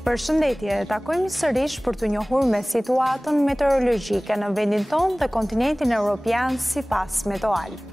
Përshëndetje, takojmë sërish për t'u njohur me situatën meteorologjike në vendin tonë dhe kontinentin europian sipas Meteoalb.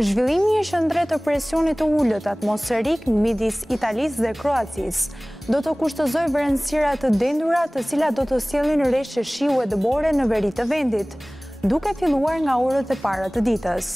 Zhvillimi i qendrës të presionit të ulët atmosferik midis Italisë dhe Kroacisë do të kushtëzojë vranësira të dendura të cilat do të sjellin reshje shiu e dëbore në veri të vendit, duke filluar nga orët e para të ditës.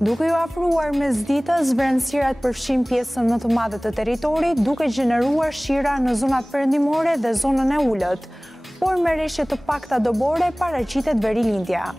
Duke iu afruar mesditës, vranësirat përfshijnë pjesën më të madhe të territorit, duke gjeneruar shira në zonat perëndimore dhe zonën e ulët, Por me reshje të pakta dëbore paraqitet verilindja.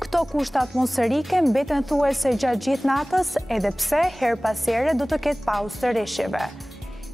Këto kushte atmosferike mbeten thuajse gjatë gjithë natës edhe pse herë pas here do të ketë pauzë të reshjeve.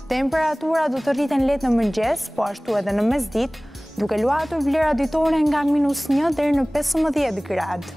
Temperaturat do të rriten lehtë në mëngjes, po ashtu edhe në mesditë, duke luhatur vlera ditore nga minus një deri në pesëmbëdhjetë gradë.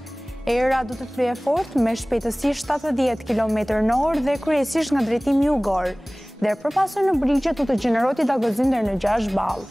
Era do të fryjë fort me shpejtësi shtatëdhjetë kilometër në orë dhe kryesisht nga drejtimi jugor, Dhe për pasojë në brigje do të gjenerohet dallgëzim deri në gjashtë ballë.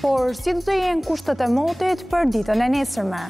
Por si do të jenë kushtet e motit për ditën e nesërme?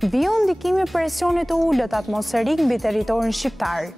Vijon ndikimi i presionit të ulët atmosferik mbi territorin shqiptar.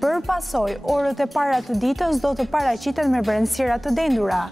Për pasojë, orët e para të ditës do të paraqiten me vranësira të dendura,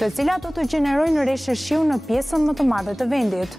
të cilat do të gjenerojnë reshje shiu në pjesën më të madhe të vendit,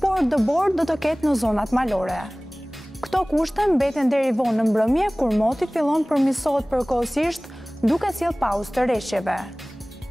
por dëborë do të ketë në zonat malore. Këto kushte mbeten deri vonë në mbrëmje kur moti fillon të përmirësohet përkohësisht duke sjellë pauzë të reshjeve.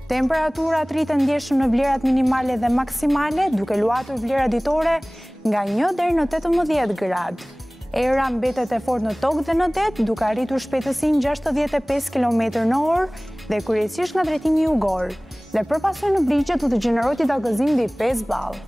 Temperaturat do rriten ndjeshëm në vlerat minimale dhe maksimale, duke luhatur vlera ditore nga një deri në tetëmbëdhjetë gradë. Era mbetet e fortë në tokë dhe në det, duke arritur shpejtësinë gjashtëdhjetë e pesë kilometër në orë dhe kryesisht nga drejtimi jugor, dhe për pasojë në brigje do të gjenerohet dallgëzim mbi pesë ballë.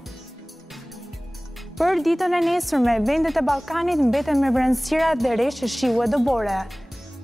Për ditën e nesërme, vendet e Ballkanit mbeten me vranësira dhe reshje shiu e dëbore.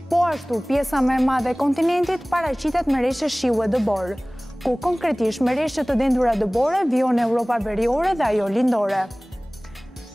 Po ashtu, pjesa më e madhe e kontinentit paraqitet me reshje shiu e dëbore, ku konkretisht me reshje të dendura dëbore vijon Europa veriore dhe ajo lindore.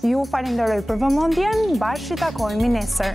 Ju falënderoj për vëmendjen, bashkë ritakohemi nesër.